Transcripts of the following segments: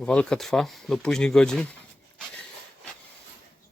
Walka trwa do późnych godzin.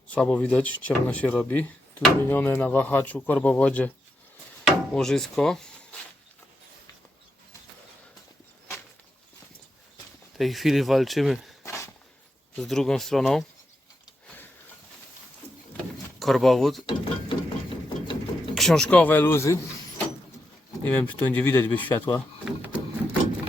Słabo widać, ciemno się robi. Tu zmienione na wahaczu korbowodzie łożysko. W tej chwili walczymy z drugą stroną. Korbowód. Książkowe luzy. Nie wiem, czy to będzie widać bez światła.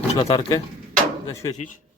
Masz latarkę? Zaświecić?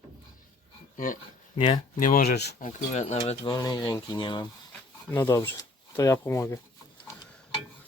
Nie, Nie, nie możesz. akurat nawet wolnej ręki nie mam. No dobrze, to ja pomogę.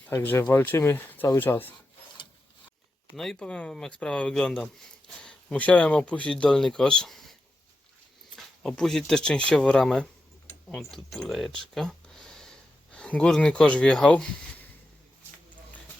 Także walczymy cały czas. No i powiem wam jak sprawa wygląda. Musiałem opuścić dolny kosz. Opuścić też częściowo ramę. O tu, tu lejeczka. Górny kosz wjechał.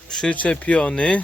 Przyczepiony.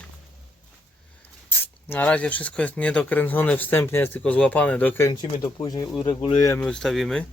Na razie wszystko jest niedokręcone wstępnie, jest tylko złapane. Dokręcimy to później, uregulujemy, ustawimy.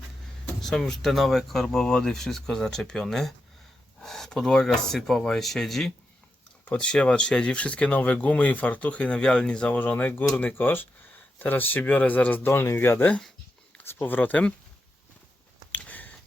Są już te nowe korbowody, wszystko zaczepione. Podłoga sypowa siedzi. Podsiewacz siedzi. Wszystkie nowe gumy i fartuchy na wialni założone. Górny kosz. Teraz się biorę zaraz dolnym wiadę z powrotem.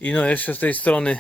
I no jeszcze z tej strony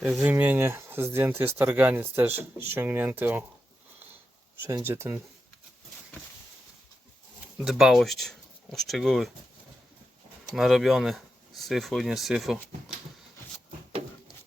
wymienię zdjęty jest targaniec też ściągnięty o wszędzie ten dbałość o szczegóły narobiony syfu, nie syfu.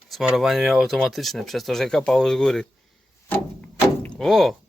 Smarowanie miało automatyczne, przez to, że kapało z góry. O!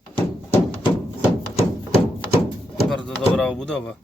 Bardzo dobra obudowa.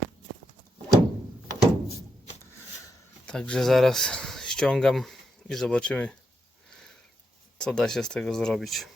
Także zaraz ściągam i zobaczymy, co da się z tego zrobić.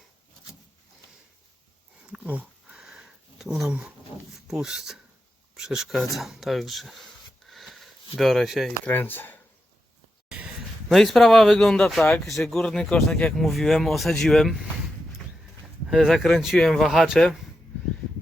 O, tu nam wpust przeszkadza, także biorę się i kręcę. No i sprawa wygląda tak, że górny kosz, tak jak mówiłem, osadziłem. Zakręciłem wahacze.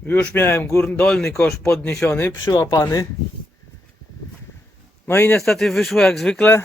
Już miałem gór, dolny kosz podniesiony, przyłapany. No i niestety wyszło jak zwykle.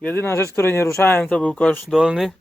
Jedyna rzecz, której nie ruszałem, to był kosz dolny,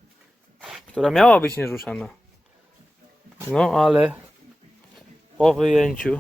która miała być nieruszana. No ale po wyjęciu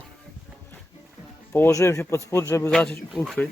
położyłem się pod spód, żeby zacząć uszy.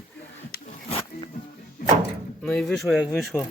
No i wyszło jak wyszło.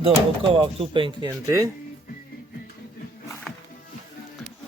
Dookoła tu pęknięty.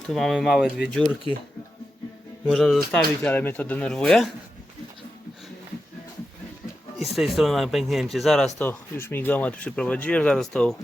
Tu mamy małe dwie dziurki. Można zostawić, ale mnie to denerwuje. I z tej strony mamy pęknięcie. Zaraz to już migomat przyprowadziłem. Zaraz to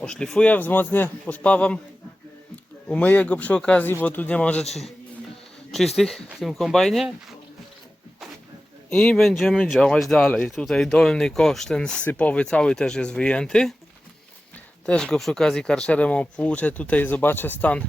oszlifuję, wzmocnię, pospawam. Umyję go przy okazji, bo tu nie ma rzeczy czystych w tym kombajnie. I będziemy działać dalej. Tutaj dolny kosz, ten sypowy cały też jest wyjęty. Też go przy okazji karszerem opłuczę. Tutaj zobaczę stan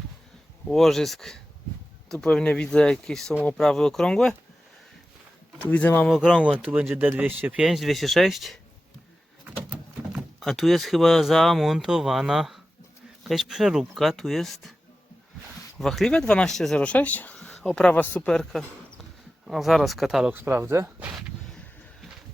łożysk. Tu pewnie widzę jakieś są oprawy okrągłe. Tu widzę mamy okrągłe. Tu będzie D205, 206. A tu jest chyba zamontowana jakaś przeróbka. Tu jest wachliwe 1206. Oprawa superka. A zaraz katalog sprawdzę.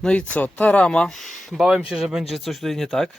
No i co? Ta rama. Bałem się, że będzie coś tutaj nie tak.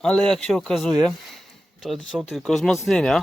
Ale jak się okazuje, to są tylko wzmocnienia.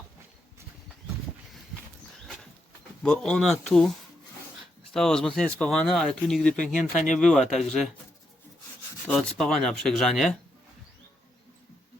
Bo ona tu została wzmocnienie spawane, ale tu nigdy pęknięta nie była, także to od spawania przegrzanie.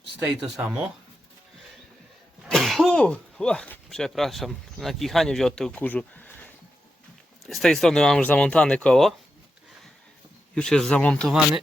Z tej to samo. Przepraszam, na kichanie wziął od tego kurzu. Z tej strony mam już zamontane koło. Już jest zamontowany.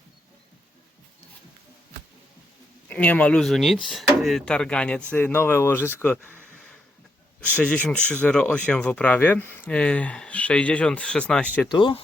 Nie ma luzu nic. Y, Targaniec, y, nowe łożysko 6308 w oprawie. y, 6016 tu.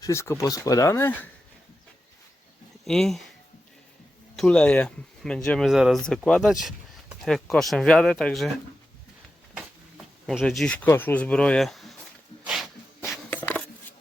Wszystko poskładane. I tuleje będziemy zaraz zakładać. Jak koszem wiadę, także może dziś kosz uzbroję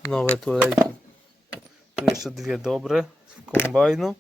nowe tulejki. Tu jeszcze dwie dobre z kombajnu.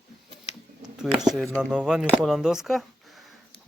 Tu jeszcze jedna nowa, newfoundlandowska.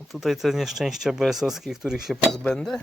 A tutaj te nieszczęścia BS-owskie, których się pozbędę.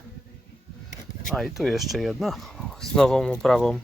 A i tu jeszcze jedna z nową oprawą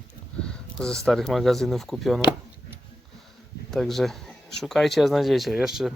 ze starych magazynów kupioną. Także szukajcie, a znajdziecie. Jeszcze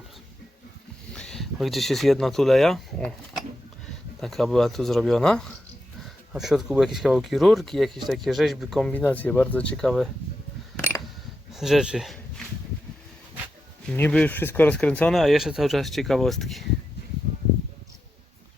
gdzieś jest jedna tuleja. O, taka była tu zrobiona. A w środku były jakieś kawałki rurki, jakieś takie rzeźby, kombinacje, bardzo ciekawe rzeczy. Niby już wszystko rozkręcone, a jeszcze cały czas ciekawostki.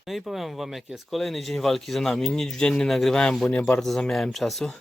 No i powiem wam jak jest. Kolejny dzień walki za nami. Nic w dzień nie nagrywałem, bo nie bardzo za miałem czasu.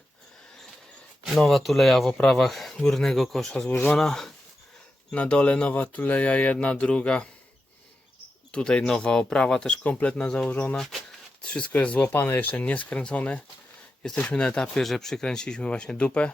Nowa tuleja w oprawach górnego kosza złożona. Na dole nowa tuleja, jedna, druga. Tutaj nowa oprawa też kompletna założona. Wszystko jest złapane, jeszcze nie skręcone. Jesteśmy na etapie, że przykręciliśmy właśnie dupę.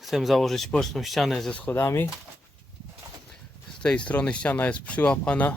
Chcę założyć boczną ścianę ze schodami. Z tej strony ściana jest przyłapana.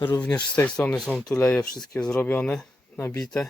Również z tej strony są tuleje wszystkie zrobione, nabite.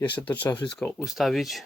Jeszcze to trzeba wszystko ustawić,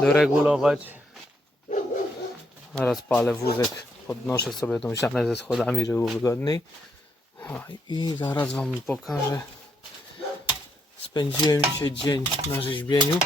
doregulować. Zaraz palę wózek, podnoszę sobie tą ścianę ze schodami, żeby było wygodniej. A, I zaraz Wam pokażę. Spędziłem dzisiaj dzień na rzeźbieniu.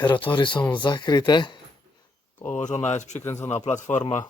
Rotory są zakryte. Położona jest przykręcona platforma.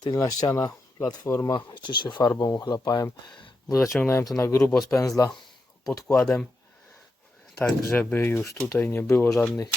Tylna ściana, platforma. Jeszcze się farbą ochlapałem, bo zaciągnąłem to na grubo z pędzla podkładem. Tak, żeby już tutaj nie było żadnych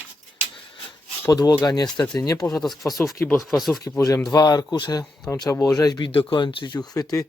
Podłoga niestety nie poszła z kwasówki, bo z kwasówki położyłem dwa arkusze. Tam trzeba było rzeźbić, dokończyć uchwyty,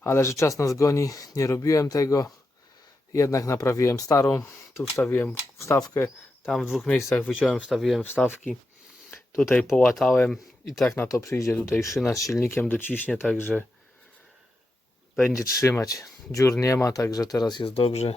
ale że czas nas goni, nie robiłem tego. Jednak naprawiłem starą. Tu wstawiłem wstawkę, tam w dwóch miejscach wyciąłem, wstawiłem wstawki. Tutaj połatałem i tak na to przyjdzie. Tutaj szyna z silnikiem dociśnie, także będzie trzymać. Dziur nie ma, także teraz jest dobrze.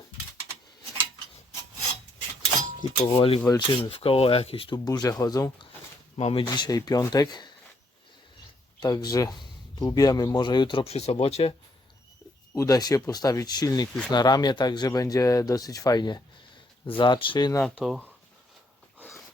I powoli walczymy w koło, jakieś tu burze chodzą. Mamy dzisiaj piątek. Także dłubiemy może jutro przy sobocie. Uda się postawić silnik już na ramię, także będzie dosyć fajnie. Zaczyna to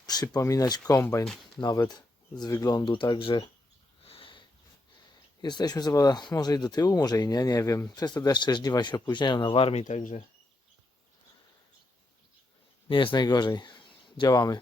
przypominać kombajn nawet z wyglądu, także jesteśmy chyba może i do tyłu, może i nie, nie wiem. Przez te deszcze żniwa się opóźniają na warmii, także nie jest najgorzej. Działamy.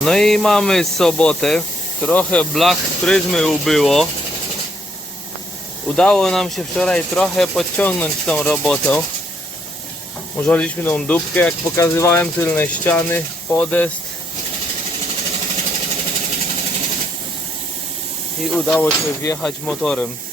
No i mamy sobotę. Trochę blach pryzmy ubyło. Udało nam się wczoraj trochę podciągnąć tą robotą. Użyliśmy tą dupkę, jak pokazywałem, tylne ściany, podest. I udało się wjechać motorem.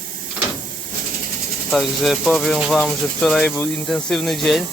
Także powiem Wam, że wczoraj był intensywny dzień,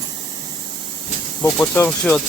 bo począwszy od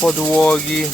podłogi,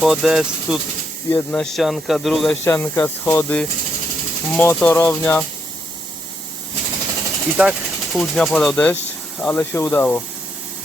podestu, jedna ścianka, druga ścianka, schody, motorownia. I tak pół dnia padał deszcz, ale się udało.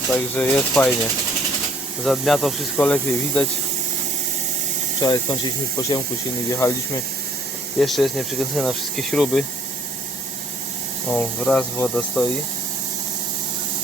Także jest fajnie. Za dnia to wszystko lepiej widać. Wczoraj skończyliśmy w posiemku, silnie wjechaliśmy. Jeszcze jest nieprzykręcone na wszystkie śruby. O, wraz woda stoi.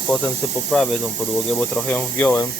Potem sobie poprawię tą podłogę, bo trochę ją wgiąłem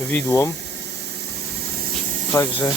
widłą. Także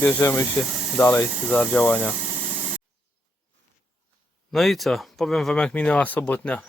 bierzemy się dalej za działania. No i co? Powiem wam jak minęła sobotnia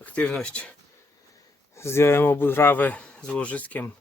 aktywność. Zdjąłem obudrawę z łożyskiem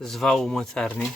z wału mocarni.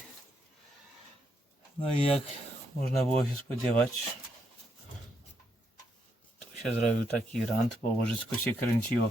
No i jak można było się spodziewać, się zrobił taki rant, bo łożysko się kręciło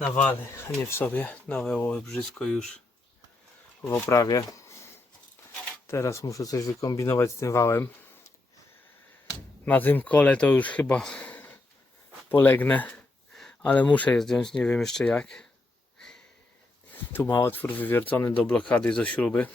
na wale, a nie w sobie. Nowe łożysko już w oprawie. Teraz muszę coś wykombinować z tym wałem. Na tym kole to już chyba polegnę, ale muszę je zdjąć, nie wiem jeszcze jak. Tu ma otwór wywiercony do blokady do śruby.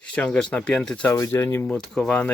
Ściągacz napięty cały dzień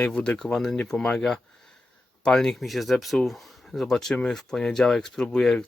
i wudekowany nie pomaga. Palnik mi się zepsuł. Zobaczymy w poniedziałek. Spróbuję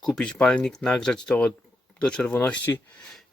kupić palnik, nagrzać to od, do czerwoności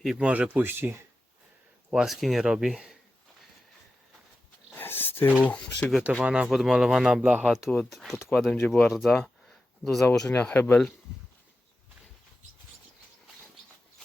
i może puści. Łaski nie robi. Z tyłu przygotowana, podmalowana blacha tu od podkładem, gdzie była rdza do założenia hebel.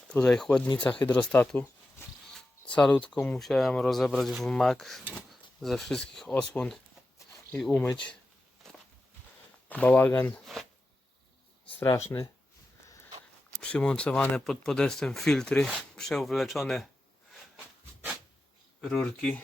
Tutaj chłodnica hydrostatu. Salutką musiałem rozebrać w mak ze wszystkich osłon i umyć. Bałagan straszny. Przymontowane pod podestem filtry, przewleczone rurki.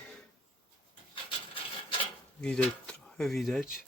Widać, trochę widać.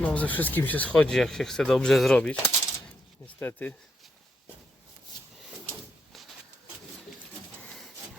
No ze wszystkim się schodzi, jak się chce dobrze zrobić. Niestety.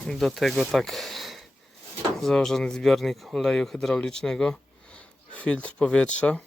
Do tego tak założony zbiornik oleju hydraulicznego, filtr powietrza.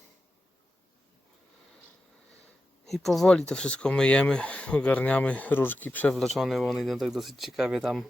I powoli to wszystko myjemy, ogarniamy rurki przewleczone, bo one idą tak dosyć ciekawie tam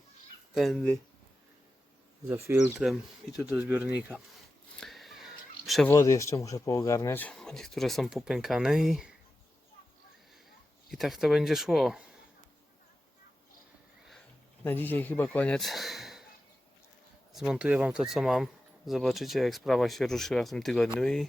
pędy za filtrem i tu do zbiornika. Przewody jeszcze muszę poogarniać, niektóre są popękane i i tak to będzie szło. Na dzisiaj chyba koniec. Zmontuję wam to co mam. Zobaczycie jak sprawa się ruszyła w tym tygodniu i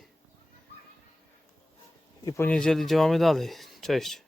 i po niedzieli działamy dalej. Cześć.